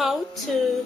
how to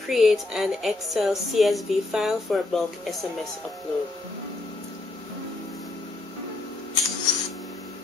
create an Excel CSV file for bulk SMS upload.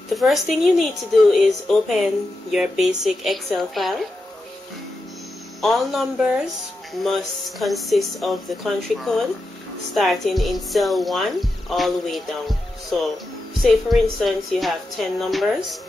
The first thing you need to do is open your basic Excel file. All numbers must consist of the country code starting in cell 1 all the way down. So, say for instance you have 10 numbers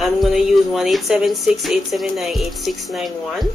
I'm going to use 1-876-879-8691,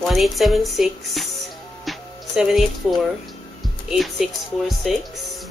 1-876-784-8646,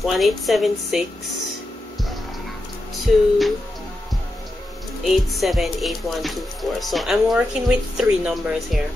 1-876 2878124. So I'm working with three numbers here.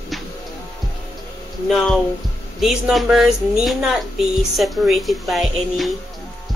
Now, these numbers need not be separated by any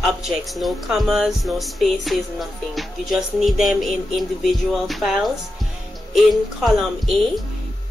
objects, no commas, no spaces, nothing. You just need them in individual files in column A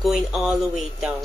going all the way down.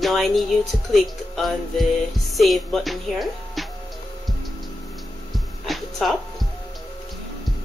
Now I need you to click on the save button here at the top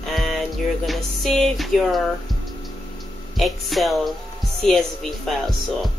and you're gonna save your Excel CSV file. So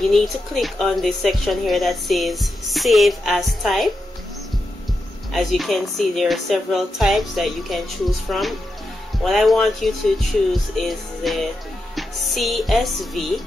you need to click on this section here that says save as type as you can see, there are several types that you can choose from. What I want you to choose is the CSV,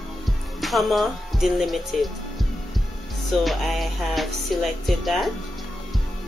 comma, delimited. So I have selected that.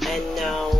And now,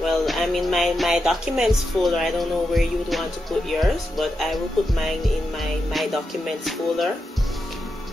well, I'm in my, my documents folder. I don't know where you would want to put yours, but I will put mine in my, my documents folder.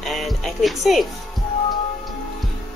And I click save.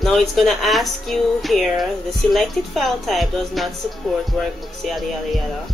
Now it's going to ask you here, the selected file type does not support workbooks, yada yada yada.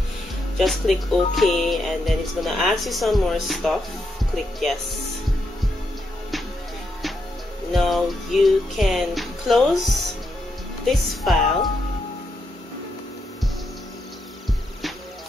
Just click OK and then it's going to ask you some more stuff. Click yes. Now you can close this file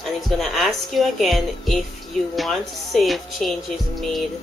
and it's going to ask you again if you want to save changes made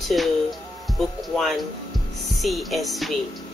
to book 1 CSV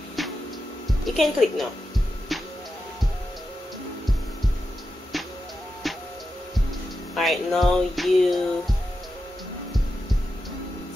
you can click now. Alright now you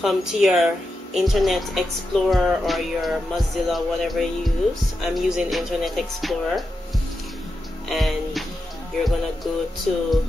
come to your Internet Explorer or your Mozilla whatever you use. I'm using Internet Explorer. And you're gonna go to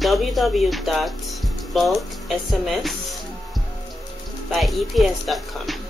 www.bulksms.eps.com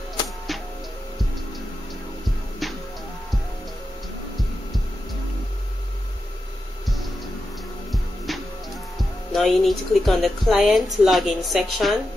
Now you need to click on the client login section.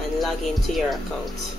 And log into your account.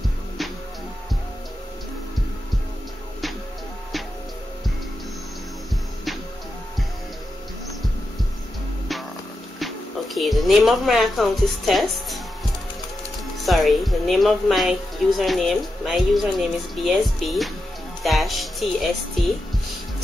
Okay, the name of my account is test. Sorry, the name of my username, my username is bsb-tst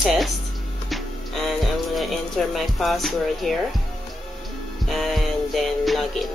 test. And I'm going to enter my password here. And then log in.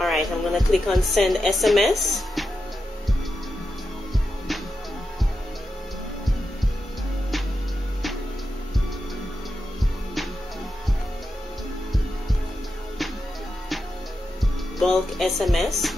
Alright, I'm going to click on send SMS bulk SMS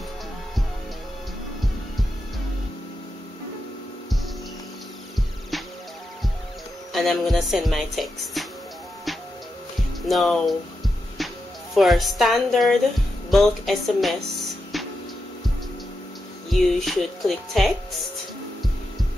and I'm gonna send my text. Now for standard bulk SMS you should click text.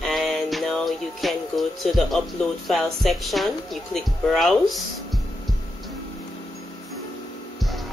And now you can go to the upload file section. You click browse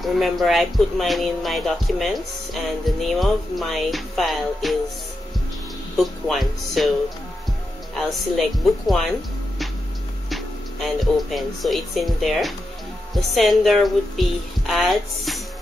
remember I put mine in my documents and the name of my file is book one. So I'll select book one and open. So it's in there. The sender would be ads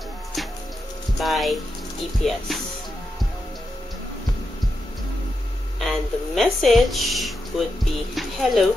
by EPS and the message would be hello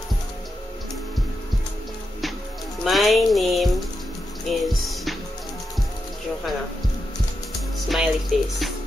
my name is this.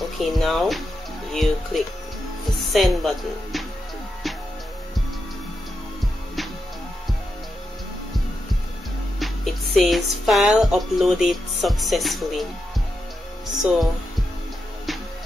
Okay, now you click the send button. It says file uploaded successfully. So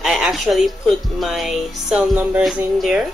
I actually put my cell numbers in there.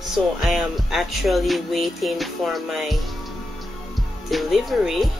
So I am actually waiting for my delivery.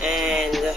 And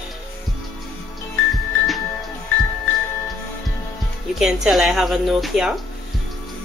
you can tell I have a Nokia.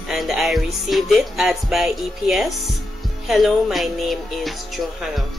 And I received it ads by EPS hello my name is Johanna.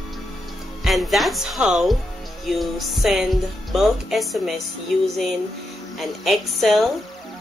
And that's how you send bulk SMS using an Excel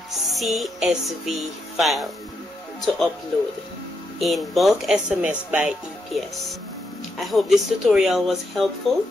CSV file to upload in bulk SMS by EPS. I hope this tutorial was helpful.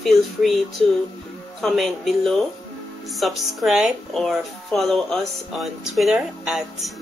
Feel free to comment below, subscribe or follow us on Twitter at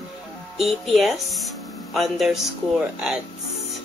EPS underscore ads.